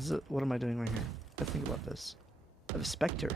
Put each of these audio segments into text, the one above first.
Is it, what am I doing right here? I think about this. I have a Spectre.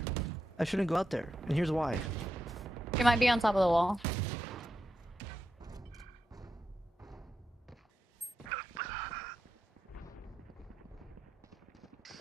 I shouldn't go out there, and here's why. It might be on top of the wall.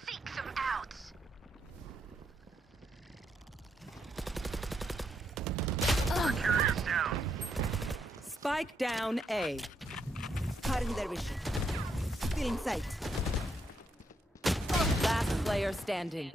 Seek some out. Spike down A. Cutting their vision. Still in sight. Last player standing.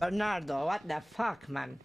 Bernardo, what the fuck, man?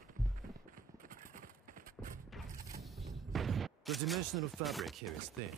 The dimensional fabric here is thin.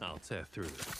I'll tear through this.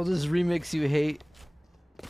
Well, this remix you hate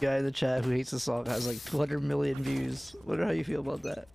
guy in the chat who hates the song has like 200 million views. Wonder how you feel about that.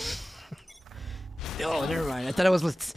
oh, never mind. I thought it was.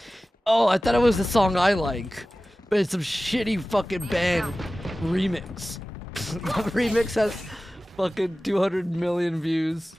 Oh, I thought it was the song I like, but it's some shitty fucking band remix. remix has fucking 200 million views.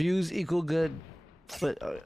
Views equal good, but uh,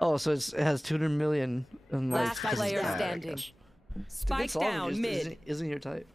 oh, so it's, it has 200 million. And like, Last 'cause it's player bad, standing. guess. It's a good Spike song, down just mid. Isn't, isn't your type.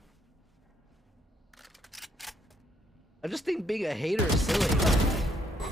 I just think being a hater is silly.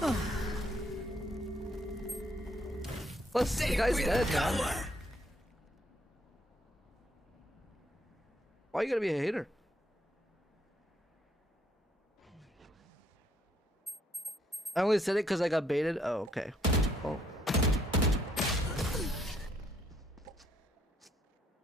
Plus, the guy's dead, man. Why you gotta be a hater? I only said it because I got baited. Oh, okay. Well.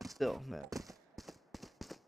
Still, man.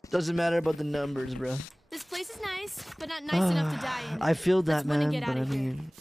Doesn't matter about the numbers, bro. This place is nice, but not nice enough to die in. I feel that, Let's man. But I outta here. mean,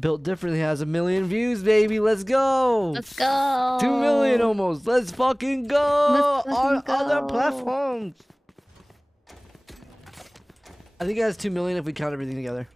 built differently has a million views, baby. Let's go. Let's go. Two million almost. Let's fucking go Let's on fucking other platforms. I think it has two million if we count everything together.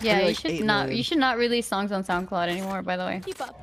Yeah, Maybe you like should not. million. You should not release songs on SoundCloud anymore. By the way. Keep up.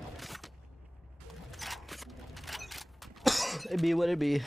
It be what it be.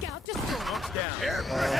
Scout destroyed.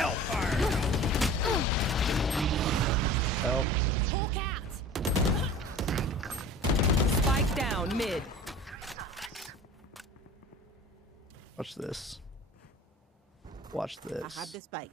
Whole cat. Uh. Spike down mid. watch this. Watch this. I this. have the spike.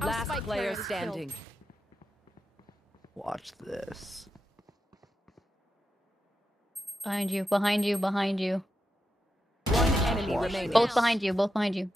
Last spike player carrier is killed. standing. Watch this. Behind you. Behind you. Behind you. One enemy Watch remaining. Both behind you. Both behind you.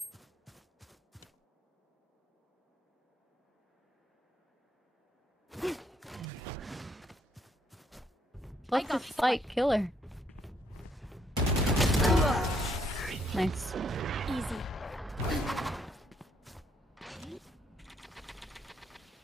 What the got the spike killer? Nice. Easy.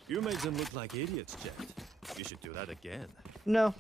You made them look like idiots, Jett. You should do that again. No.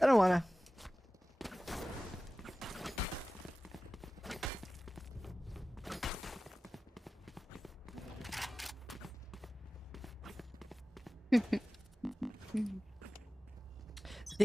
I don't wanna.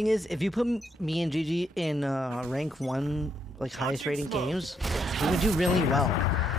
Thing is, if you put me and Gigi in uh, rank one, like highest rating games, we would do really well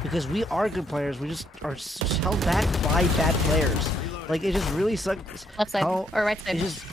because we are good players. We just are held back by bad players. Like it just really sucks. Left side how or right side. It just,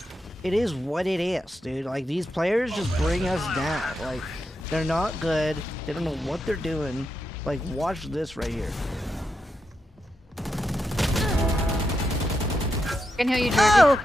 it is what it is, dude. Like these players just bring us down. Like they're not good. They don't know what they're doing. Like watch this right here. I can hear you, Georgie. Oh!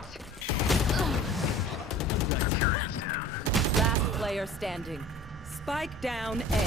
Last player standing. Spike down A.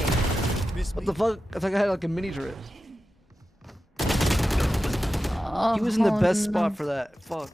What the fuck? I thought I had like a mini turret. Oh, He was in the best no. spot for that. Fuck.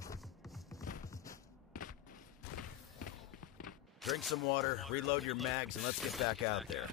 Drink some water, reload your mags, and let's get back out there.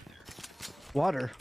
Water.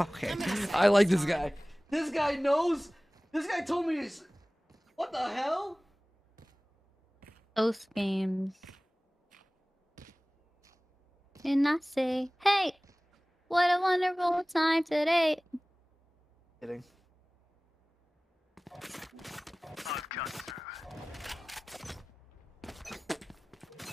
Okay. I like this guy. This guy knows. This guy told me. He's, what the hell? Those games. And I say, hey, what a wonderful time today. Kidding.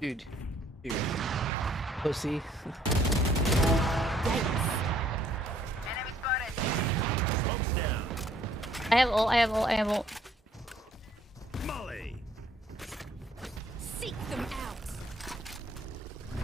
Dude. Dude. Pussy. Smoke's down. I have ult, I have ult, I have ult. Molly. Seek them out.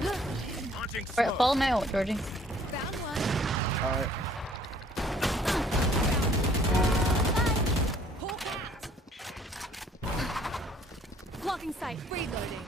Launching Right, smoke. follow my ult, Georgie. Found one. Alright. Hawk out. Blocking sight. Reloading.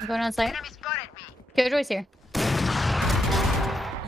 I'm going on site. Killjoy's here.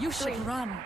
You should run.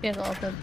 She has ulted.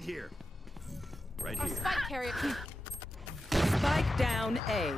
Right here. Right Our here. spike carrier. Spike down A.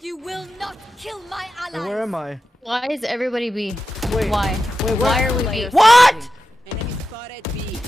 You will not kill my ally. where am I? Why is everybody B? Wait. Why? Wait, Why where- are we B? What? Enemy spotted B.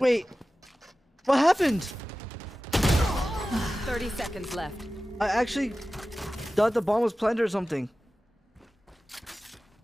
Wait. What happened? 30 seconds left. I actually thought the bomb was planted or something.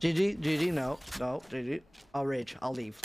GG, GG, no, no, GG. I'll rage. I'll leave.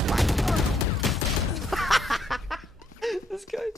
This guy.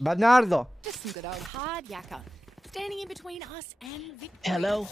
Bernardo. Just some good old hard yakka. Standing in between us and victory. Hello.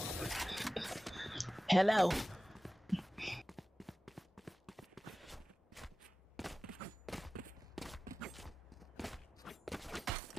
Hello.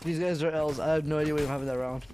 These guys are L's. I have no idea what we have in that round.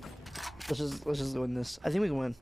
Let's just let's just win this. I think we can win.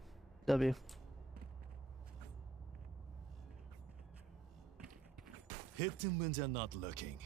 W. Hit them when they're not looking.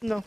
No.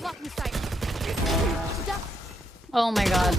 Blocking sight. Duck. Oh my god.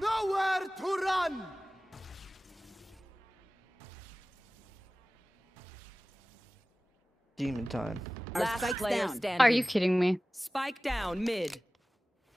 Nowhere to run! Demon time. Last spike's player down. standing. Are you kidding me? Spike down mid.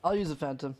I'll use a phantom.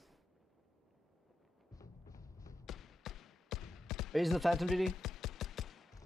Are you using the phantom, GD?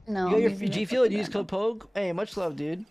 No. You got I'm your G it Fuel? for You use demo. code POG? Hey, much love, dude.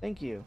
Thank you.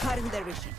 Cutting their vision.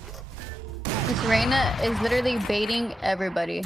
This Reyna is literally baiting everybody.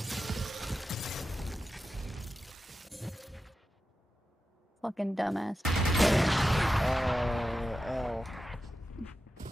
Fucking dumbass.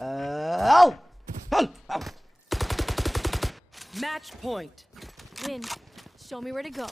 Uh, L. Uh, oh! Oh! oh. Match point. Win. Show me where to go.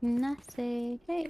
And I say, hey.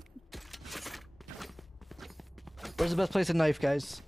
Where's the best place to knife, guys?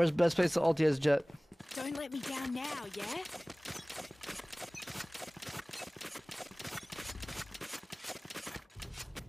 Where's the best place to ulti as Jett? Don't let me down now, yeah?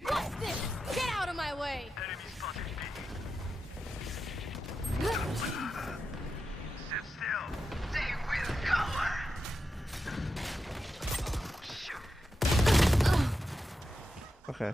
What's this? Get out of my way! Okay.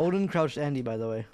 Odin crouched Andy, by the way.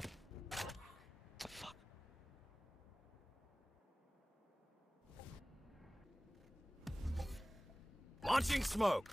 Launching smoke.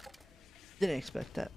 Didn't expect that.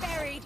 Buried.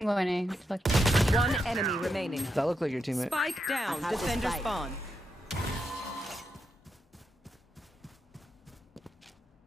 I'm going A. One enemy remaining. That looked like your teammate. Spike down. have Defender spike. spawn.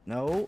No.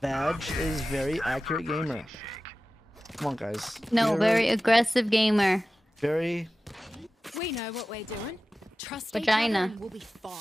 Badge is very accurate gamer. Come on, guys. No, You're very aggressive gamer. very, We know what we're doing. Trust Vagina. each other and we'll be fine.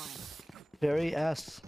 very ass.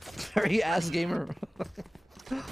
Very ass gamer.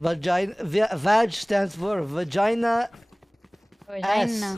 Vagina. Va- Vag stands for vagina. Vagina.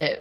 Ew. Eh,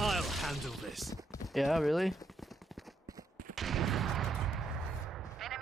I'll handle this. Yeah, really?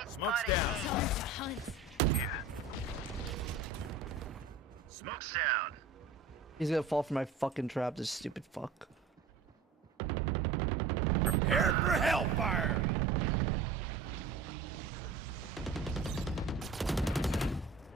Smoke's down. Time to hunt. Smoke's down. He's gonna fall for my fucking trap. This stupid fuck. Prepare for hellfire.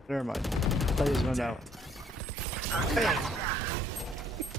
Never mind. thought he was going out.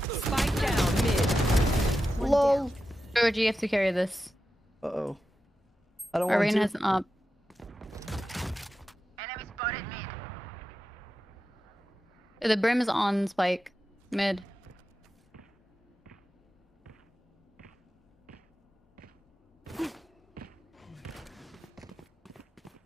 Spike down mid. Lol. Georgie, you have to carry this. Uh oh. I don't want Arena to. has an op. The brim is on spike. Mid.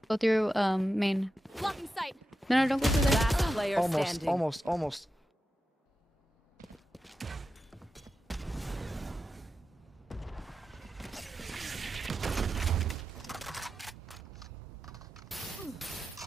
Go through um main. Blocking sight. No, no, don't go through there. Last player Almost, standing. almost, almost.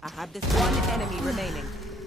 I have this One one. enemy remaining.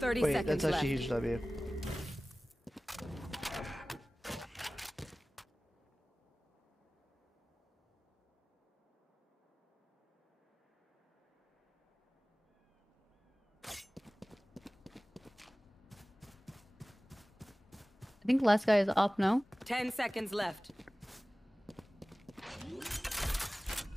30 Wait, seconds that's left. actually a huge W. I think last guy is up, no? 10 seconds left.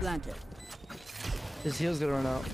Planted. His heel's gonna run out.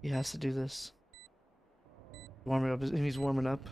He has to do this. Warming up. He's warming up.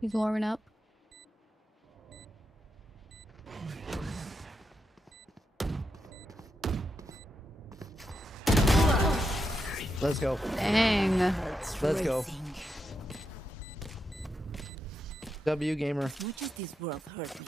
He's warming up. Let's go. Dang. Let's go. W gamer. Much as this world hurt me.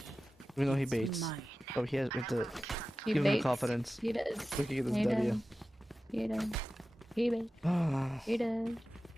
Even though he it's baits. mine. Oh, he has we have to He give him baits. confidence. He does. We can get this He W. does. He does. He does. He does.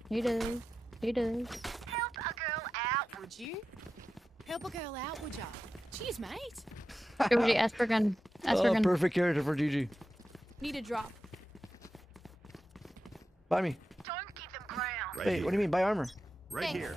He does. He does. Help a girl out, would you? Help a girl out, would ya? Cheers, mate. Georgie, ask for gun. Ask for oh, gun. perfect character for GG. Need a drop. Buy me. Right Wait, here. what do you mean? Buy armor. Right Thanks. here.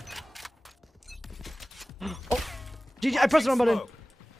GG, I pressed the wrong button.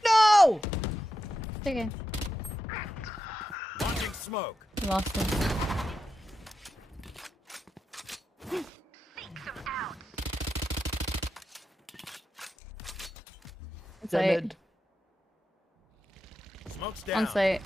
No! It's okay. Launching smoke. We lost him. Dead Site. Smoke's down. On site.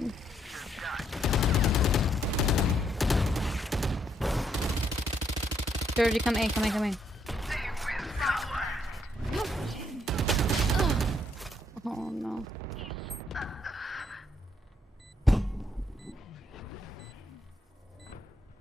Georgie, come A, come A, come A. No.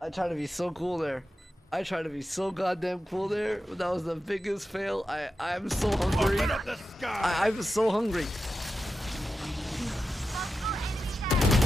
I tried to be so cool there. I tried to be so goddamn cool there. but That was the biggest fail. I I'm so hungry. Open up the sky. I, I'm so hungry.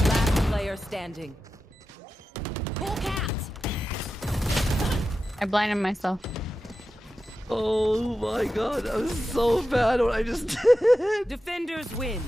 Last player standing. Call cat. I blinded myself. Oh my god, that was so bad what I just did. Defenders win.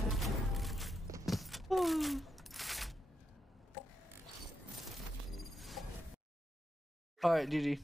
Alright, GG.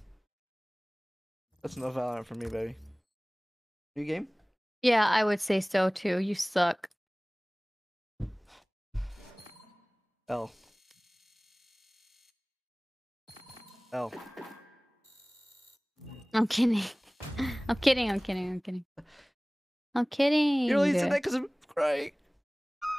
That's enough Valorant for me, baby. New game? Yeah, I would say so too. You suck. L. L. I'm kidding. I'm kidding. I'm kidding. I'm kidding. I'm kidding. You really said that because I'm crying.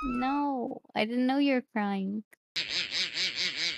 No, I didn't know you were crying.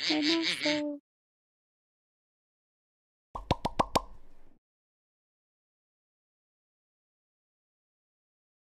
I know so.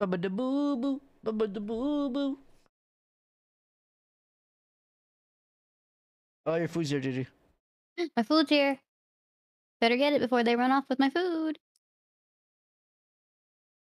Bubba da boo boo. Bubba da boo boo. Oh, your food's here, Gigi. My food's here. Better get it before they run off with my food.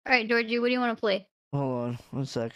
All right, Georgie, what do you want to play? Hold on, one sec.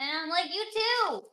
And I'm like, you too.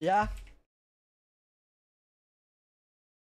Yeah.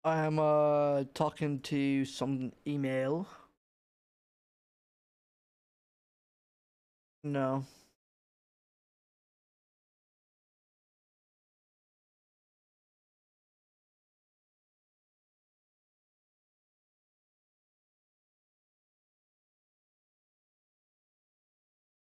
I'm uh talking to some email. No.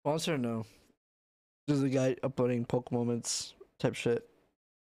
Sponsor or no? This is the guy uploading Poke Moments type shit.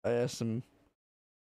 I asked him,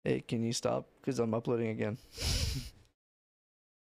"Hey, can you stop? Because I'm uploading again." if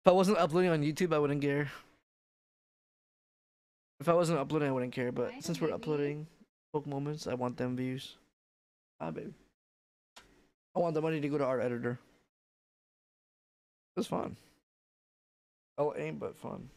I wasn't uploading on YouTube, I wouldn't care. If I wasn't uploading, I wouldn't care. But Right, since we're uploading Poke Moments, I want them views. Ah, baby. I want the money to go to our editor. It's fun. Oh, aim, but fun.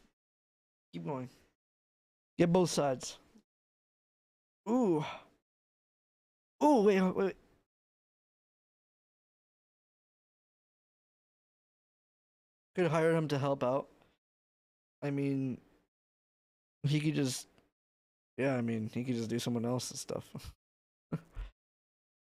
Keep going. Get both sides. Ooh. Ooh, wait, wait, wait. Could hire him to help out. I mean, he could just, yeah, I mean, he could just do someone else's stuff.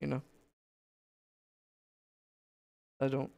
you know? I don't,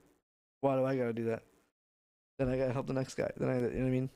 why do I gotta do that? Then I gotta help the next guy. Then I, you know what I mean?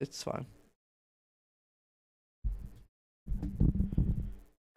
It's fine.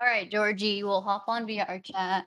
All right, Georgie, we'll hop on VR chat.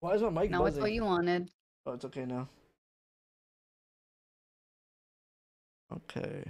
Why is my mic Now it's what you wanted. Oh, it's okay now. Okay.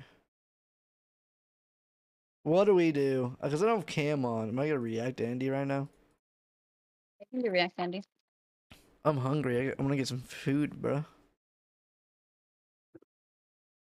What do we do? Uh, because I don't have cam on. Am I gonna react to Andy right now? I can do React Andy. I'm hungry. I, I'm gonna get some food, bro.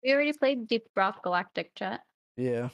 We already played Deep Rock Galactic chat. Yeah.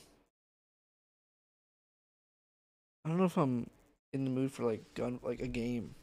I don't know if I'm in the mood for like gun like a game.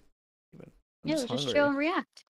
Even. I'm yeah, just just chill and react.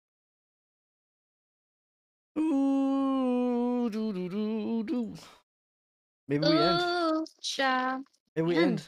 Ooh, doo, doo, doo, doo. Maybe we end. Ooh, child. Maybe we end. end.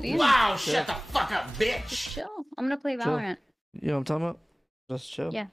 We Wow, Chill. shut the fuck up, Just bitch! chill. I'm gonna play Chill. Valorant. You know what I'm talking about? Just chill. Yeah.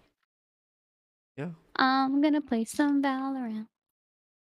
Yeah. I'm gonna play some Valorant.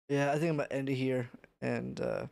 Yeah, I think I'm gonna end it here and uh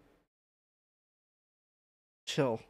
chill.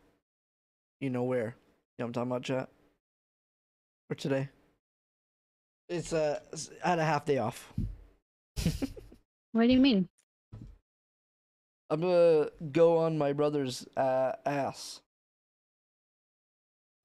You know where? You know what I'm talking about, chat? For today. It's uh s- I had a half day off. What do you mean? I'm gonna go on my brother's uh ass.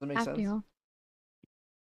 Does that make After sense? you.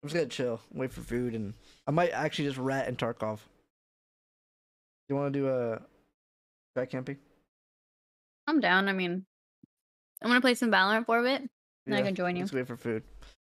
I'm just gonna chill, wait for food, and I might actually just rat in Tarkov. You want to do a back camping? I'm down. I mean, I'm gonna play some Valorant for a bit. Then I can join you. Let's wait for food.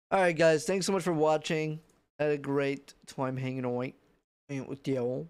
All right, guys. Thanks so much for watching. Had a great time hanging out with you.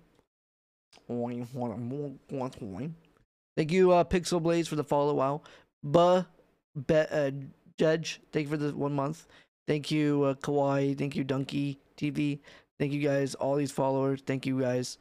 Thank you, uh, Pixel Blades, for the follow. Wow. Buh, be, uh, Judge, thank you for the one month. Thank you, uh, Kawaii. Thank you, Donkey TV. Thank you, guys. All these followers. Thank you, guys.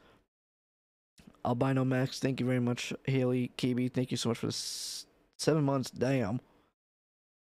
Albino Max. Thank you very much. Haley, KB. Thank you so much for the seven months. Damn.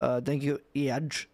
Uh, thank you, Edge.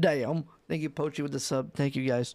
Damn. Thank you, Pochi, with the sub. Thank you, guys.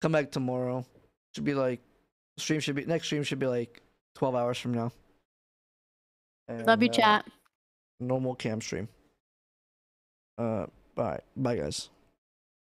Come back tomorrow. Should be like stream should be next stream should be like twelve hours from now. And, Love you, uh, chat. No more cam stream. Uh, bye. Bye, guys.